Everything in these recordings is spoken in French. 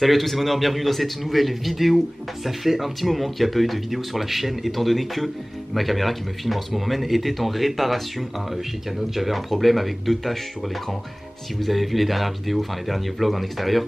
Salut à tous, c'est Monor, bienvenue dans cette nouvelle vidéo. Ça fait un petit moment qu'il n'y a pas eu de vidéo sur la chaîne étant donné que ma caméra qui me filme en ce moment même était en réparation hein, euh, chez Canon. J'avais un problème avec deux taches sur l'écran. Si vous avez vu les dernières vidéos, enfin les derniers vlogs en extérieur,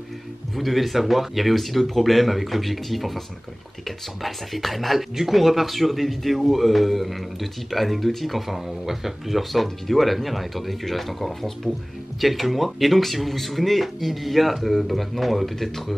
vous devez le savoir. Il y avait aussi d'autres problèmes avec l'objectif, enfin ça m'a quand même coûté 400 balles, ça fait très mal. Du coup on repart sur des vidéos euh, de type anecdotique, enfin on va faire plusieurs sortes de vidéos à l'avenir, hein, étant donné que je reste encore en France pour quelques mois. Et donc si vous vous souvenez, il y a euh, bah, maintenant peut-être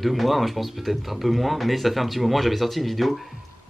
deux mois, hein, je pense peut-être un peu moins, mais ça fait un petit moment, j'avais sorti une vidéo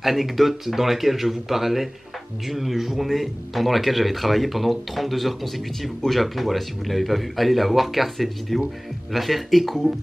anecdote dans laquelle je vous parlais d'une journée pendant laquelle j'avais travaillé pendant 32 heures consécutives au Japon. Voilà, si vous ne l'avez pas vu, allez la voir car cette vidéo va faire écho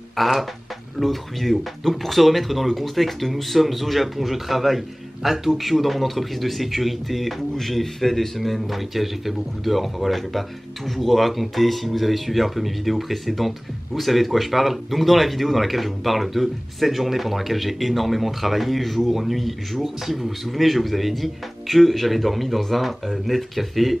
à l'autre vidéo. Donc pour se remettre dans le contexte, nous sommes au Japon, je travaille à Tokyo dans mon entreprise de sécurité où j'ai fait des semaines dans lesquelles j'ai fait beaucoup d'heures. Enfin voilà, je ne vais pas tout vous raconter. Si vous avez suivi un peu mes vidéos précédentes, vous savez de quoi je parle. Donc dans la vidéo dans laquelle je vous parle de cette journée pendant laquelle j'ai énormément travaillé, jour, nuit, jour, si vous vous souvenez, je vous avais dit que j'avais dormi dans un euh, net café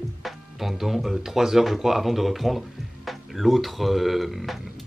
pendant 3 euh, heures je crois avant de reprendre l'autre euh,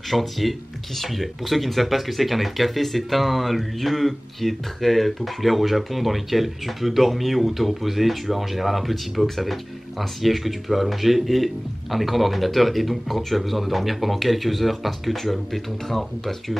chantier qui suivait. Pour ceux qui ne savent pas ce que c'est qu'un net café, c'est un lieu qui est très populaire au Japon dans lequel tu peux dormir ou te reposer. Tu as en général un petit box avec un siège que tu peux allonger et un écran d'ordinateur. Et donc quand tu as besoin de dormir pendant quelques heures parce que tu as loupé ton train ou parce que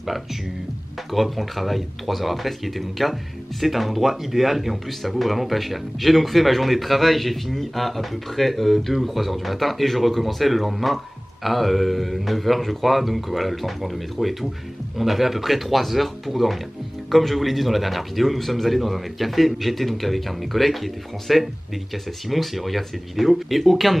bah, tu reprends le travail 3 heures après, ce qui était mon cas, c'est un endroit idéal et en plus ça vaut vraiment pas cher. J'ai donc fait ma journée de travail, j'ai fini à à peu près 2 euh, ou 3 heures du matin et je recommençais le lendemain à 9h euh, je crois, donc voilà le temps de prendre le métro et tout, on avait à peu près 3 heures pour dormir. Comme je vous l'ai dit dans la dernière vidéo, nous sommes allés dans un net café, j'étais donc avec un de mes collègues qui était français, dédicace à Simon s'il regarde cette vidéo, et aucun de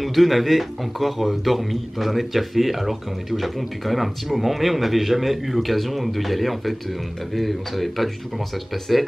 nous deux n'avait encore euh, dormi dans un net café alors qu'on était au Japon depuis quand même un petit moment, mais on n'avait jamais eu l'occasion de y aller en fait, on, avait, on savait pas du tout comment ça se passait,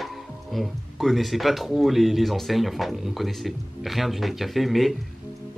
on connaissait pas trop les, les enseignes, enfin on connaissait rien du net café, mais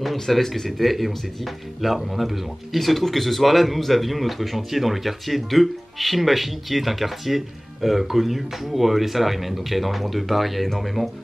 on savait ce que c'était et on s'est dit là on en a besoin. Il se trouve que ce soir là nous avions notre chantier dans le quartier de Shimbashi qui est un quartier euh, connu pour euh, les salariés. Donc il y a énormément de bars, il y a énormément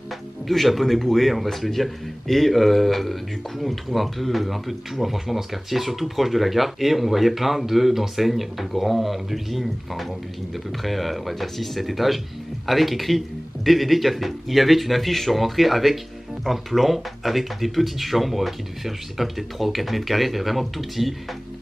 de japonais bourrés, on va se le dire. Et euh, du coup, on trouve un peu, un peu de tout, hein, franchement, dans ce quartier, surtout proche de la gare. Et on voyait plein d'enseignes, de, grands buildings, enfin, grands buildings d'à peu près, on va dire 6-7 étages, avec écrit DVD Café. Il y avait une affiche sur l'entrée avec un plan avec des petites chambres qui devaient faire, je sais pas, peut-être 3 ou 4 mètres carrés, mais vraiment tout petit,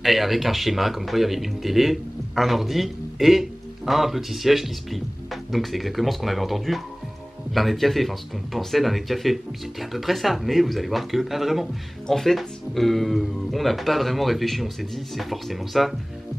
et avec un schéma, comme quoi il y avait une télé, un ordi et un petit siège qui se plie. Donc c'est exactement ce qu'on avait entendu d'un net café, enfin ce qu'on pensait d'un net café. C'était à peu près ça, mais vous allez voir que pas vraiment. En fait, euh, on n'a pas vraiment réfléchi, on s'est dit c'est forcément ça.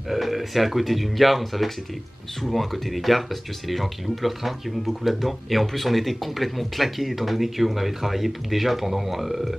Euh, c'est à côté d'une gare, on savait que c'était souvent à côté des gares parce que c'est les gens qui loupent leur train qui vont beaucoup là-dedans. Et en plus on était complètement claqués étant donné qu'on avait travaillé déjà pendant euh,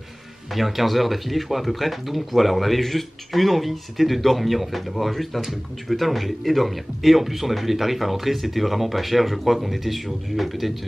bien 15 heures d'affilée je crois à peu près. Donc voilà, on avait juste une envie, c'était de dormir en fait, d'avoir juste un truc où tu peux t'allonger et dormir. Et en plus on a vu les tarifs à l'entrée, c'était vraiment pas cher, je crois qu'on était sur du peut-être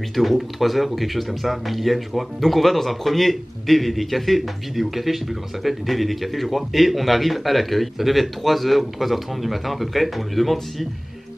8 euros pour 3 heures ou quelque chose comme ça, 1000 yens je crois. Donc on va dans un premier DVD café, ou vidéo café, je sais plus comment ça s'appelle, des DVD café je crois, et on arrive à l'accueil. Ça devait être 3h ou 3h30 du matin à peu près, on lui demande si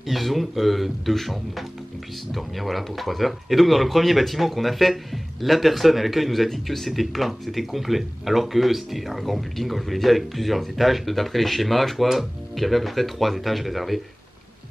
ils ont euh, deux chambres pour qu'on puisse dormir voilà pour 3 heures. Et donc dans le premier bâtiment qu'on a fait, la personne à l'accueil nous a dit que c'était plein, c'était complet. Alors que c'était un grand building, comme je vous l'ai dit, avec plusieurs étages. D'après les schémas, je crois qu'il y avait à peu près 3 étages réservés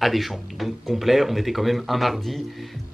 à des chambres. Donc complet, on était quand même un mardi,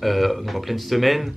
euh, donc en pleine semaine,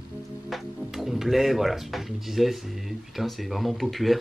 complet, voilà, ce que je me disais, c'est putain, c'est vraiment populaire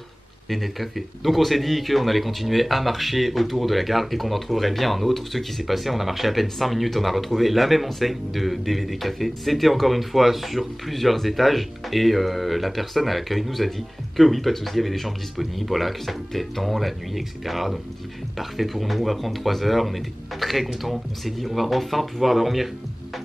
les net café. Donc on s'est dit qu'on allait continuer à marcher autour de la gare et qu'on en trouverait bien un autre. Ce qui s'est passé, on a marché à peine 5 minutes, on a retrouvé la même enseigne de DVD café. C'était encore une fois sur plusieurs étages et euh, la personne à l'accueil nous a dit que oui, pas de souci, il y avait des chambres disponibles, voilà, que ça coûtait tant la nuit, etc. Donc on dit parfait pour nous, on va prendre 3 heures, on était très contents. On s'est dit on va enfin pouvoir dormir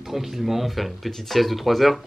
tranquillement, faire une petite sieste de 3 heures.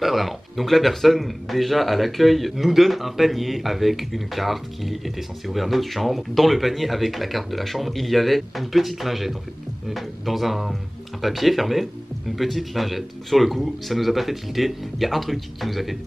Pas vraiment. Donc la personne, déjà à l'accueil, nous donne un panier avec une carte qui était censée ouvrir notre chambre. Dans le panier avec la carte de la chambre, il y avait une petite lingette en fait. Euh, dans un, papier fermé, une petite lingette. Sur le coup, ça nous a pas fait tilter. Il y a un truc qui nous a fait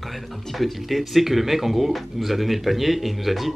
quand même un petit peu tilter, c'est que le mec en gros nous a donné le panier et il nous a dit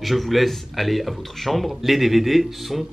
je vous laisse aller à votre chambre. Les DVD sont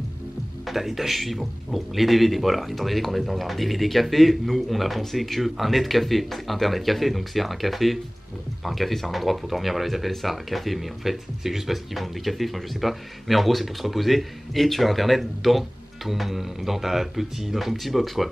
t'as l'étage suivant. Bon, les DVD, voilà, étant donné qu'on est dans un DVD café, nous on a pensé que un net café, c'est internet café, donc c'est un café, bon, un café c'est un endroit pour dormir, voilà, ils appellent ça café, mais en fait c'est juste parce qu'ils vendent des cafés, enfin je sais pas, mais en gros c'est pour se reposer, et tu as internet dans ton, dans ta petit, dans ton petit box quoi.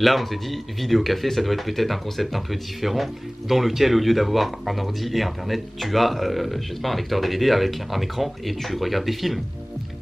Là, on s'est dit, vidéo café, ça doit être peut-être un concept un peu différent, dans lequel, au lieu d'avoir un ordi et internet, tu as, euh, je sais pas, un lecteur DVD avec un écran et tu regardes des films.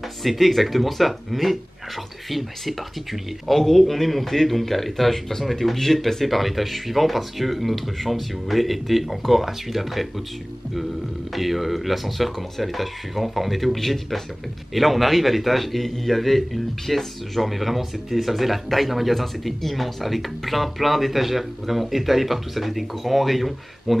C'était exactement ça, mais genre de film assez particulier. En gros, on est monté donc à l'étage. De toute façon, on était obligé de passer par l'étage suivant parce que notre chambre, si vous voulez, était encore à celui d'après, au-dessus. Euh, et euh, l'ascenseur commençait à l'étage suivant. Enfin, on était obligé d'y passer en fait. Et là, on arrive à l'étage et il y avait une pièce, genre, mais vraiment, c'était, ça faisait la taille d'un magasin. C'était immense avec plein, plein d'étagères, vraiment étalées partout. Ça faisait des grands rayons. On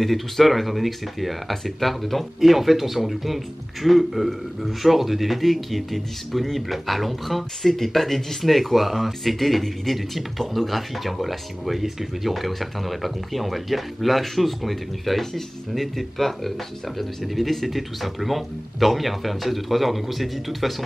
était tout seul, étant donné que c'était euh, assez tard dedans. Et en fait, on s'est rendu compte que le genre de DVD qui était disponible à l'emprunt, c'est c'était pas des Disney quoi, hein. c'était des DVD de type pornographique, hein. voilà, si vous voyez ce que je veux dire, au cas où certains n'auraient pas compris, hein, on va le dire. La chose qu'on était venu faire ici, ce n'était pas euh, se servir de ces DVD, c'était tout simplement dormir, faire une sieste de 3 heures. Donc on s'est dit, de toute façon,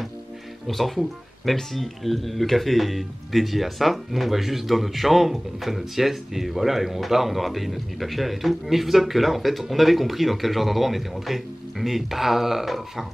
on s'en fout. Même si le café est dédié à ça, nous on va juste dans notre chambre, on fait notre sieste et voilà, et on repart, on aura payé notre nuit pas cher et tout. Mais je vous avoue que là, en fait, on avait compris dans quel genre d'endroit on était rentré, mais pas... Enfin,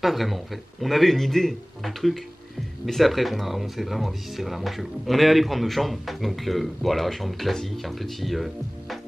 pas vraiment en fait. On avait une idée du truc, mais c'est après qu'on on s'est vraiment dit c'est vraiment chelou. On est allé prendre nos chambres, donc euh, voilà, chambre classique, un petit, euh,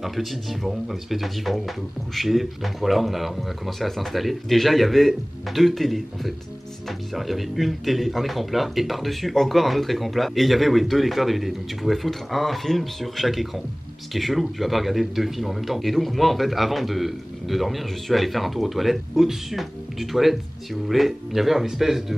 un petit divan, un espèce de divan où on peut coucher. Donc voilà, on a, on a commencé à s'installer. Déjà, il y avait deux télés en fait. C'était bizarre. Il y avait une télé, un écran plat, et par-dessus encore un autre écran plat. Et il y avait ouais, deux lecteurs DVD. Donc tu pouvais foutre un film sur chaque écran. Ce qui est chelou, tu vas pas regarder deux films en même temps. Et donc moi en fait, avant de, de dormir, je suis allé faire un tour aux toilettes. Au-dessus du toilette, si vous voulez, il y avait un espèce de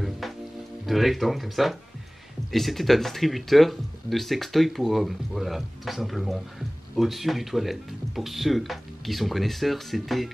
de rectangle comme ça. Et c'était un distributeur de sextoy pour hommes. Voilà, tout simplement. Au-dessus du toilette. Pour ceux qui sont connaisseurs, c'était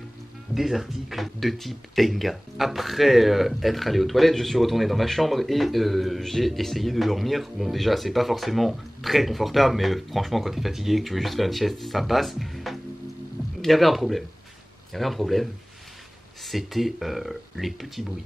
des articles de type Tenga. Après euh, être allé aux toilettes, je suis retourné dans ma chambre et euh, j'ai essayé de dormir. Bon déjà c'est pas forcément très confortable, mais euh, franchement quand t'es fatigué, que tu veux juste faire une sieste, ça passe. Il y avait un problème. Il y avait un problème, c'était euh, les petits bruits.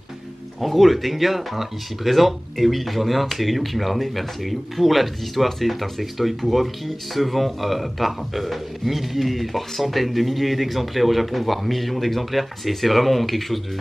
En gros, le Tenga, hein, ici présent, et oui, j'en ai un, c'est Ryu qui me l'a ramené, merci Ryu. Pour la petite histoire, c'est un sextoy pour homme qui se vend euh, par euh, milliers, voire centaines de milliers d'exemplaires au Japon, voire millions d'exemplaires. C'est vraiment quelque chose de,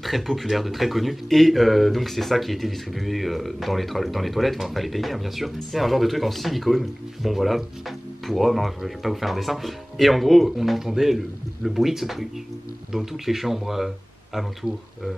très populaire, de très connu. Et donc c'est ça qui a été distribué dans, les dans les toilettes, enfin les payer hein, bien sûr. C'est un genre de truc en silicone. Bon voilà, pour homme, hein, je vais pas vous faire un dessin. Et en gros, on entendait le, bruit de ce truc dans toutes les chambres euh, alentour euh,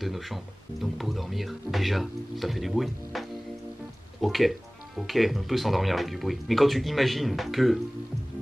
de nos chambres. Donc pour dormir, déjà, ça fait du bruit. Ok, ok, on peut s'endormir avec du bruit. Mais quand tu imagines que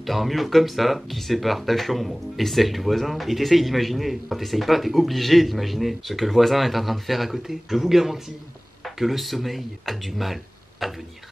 t'as un mur comme ça qui sépare ta chambre et celle du voisin, et t'essayes d'imaginer, enfin t'essayes pas, t'es obligé d'imaginer ce que le voisin est en train de faire à côté, je vous garantis que le sommeil a du mal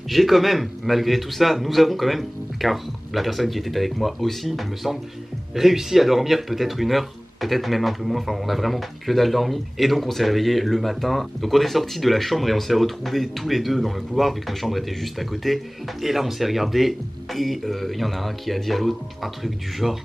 J'ai quand même, malgré tout ça, nous avons quand même, car la personne qui était avec moi aussi, il me semble, réussi à dormir peut-être une heure peut-être même un peu moins, enfin on a vraiment que dalle dormi. Et donc on s'est réveillé le matin. Donc on est sorti de la chambre et on s'est retrouvés tous les deux dans le couloir vu que nos chambres étaient juste à côté. Et là on s'est regardé et euh, il y en a un qui a dit à l'autre un truc du genre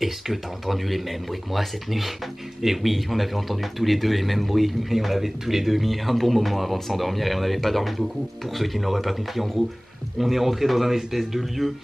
est-ce que t'as entendu les mêmes bruits que moi cette nuit? Et oui, on avait entendu tous les deux les mêmes bruits, mais on avait tous les deux mis un bon moment avant de s'endormir et on n'avait pas dormi beaucoup. Pour ceux qui ne l'auraient pas compris, en gros, on est rentré dans un espèce de lieu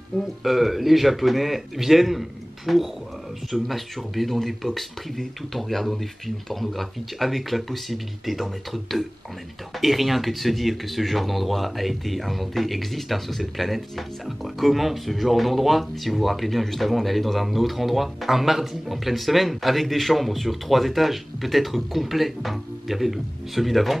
où euh, les Japonais viennent pour se masturber dans des box privées tout en regardant des films pornographiques avec la possibilité d'en mettre deux en même temps. Et rien que de se dire que ce genre d'endroit a été inventé, existe hein, sur cette planète, c'est bizarre quoi. Comment ce genre d'endroit, si vous vous rappelez bien juste avant on est dans un autre endroit, un mardi en pleine semaine, avec des chambres sur trois étages, peut-être complet, hein. il y avait celui d'avant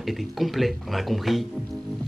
était complet. On a compris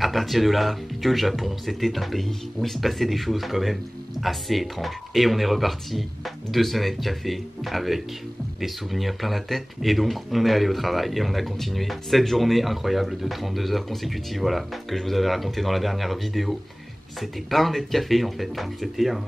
à partir de là que le Japon c'était un pays où il se passait des choses quand même assez étrange. Et on est reparti de net café avec des souvenirs plein la tête. Et donc on est allé au travail et on a continué cette journée incroyable de 32 heures consécutives, voilà, que je vous avais raconté dans la dernière vidéo c'était pas un net café en fait, hein. c'était un,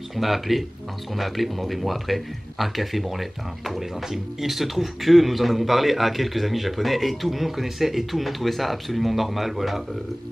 ce qu'on a appelé, hein, ce qu'on a appelé pendant des mois après, un café branlette hein, pour les intimes. Il se trouve que nous en avons parlé à quelques amis japonais et tout le monde connaissait et tout le monde trouvait ça absolument normal, voilà,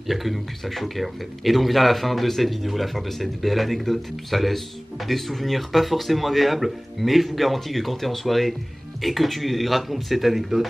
il euh, a que nous que ça choquait en fait. Et donc vient la fin de cette vidéo, la fin de cette belle anecdote. Ça laisse des souvenirs pas forcément agréables, mais je vous garantis que quand t'es en soirée et que tu racontes cette anecdote,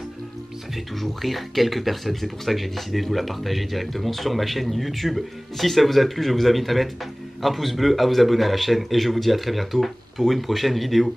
fait toujours rire quelques personnes. C'est pour ça que j'ai décidé de vous la partager directement sur ma chaîne YouTube. Si ça vous a plu, je vous invite à mettre un pouce bleu, à vous abonner à la chaîne et je vous dis à très bientôt pour une prochaine vidéo.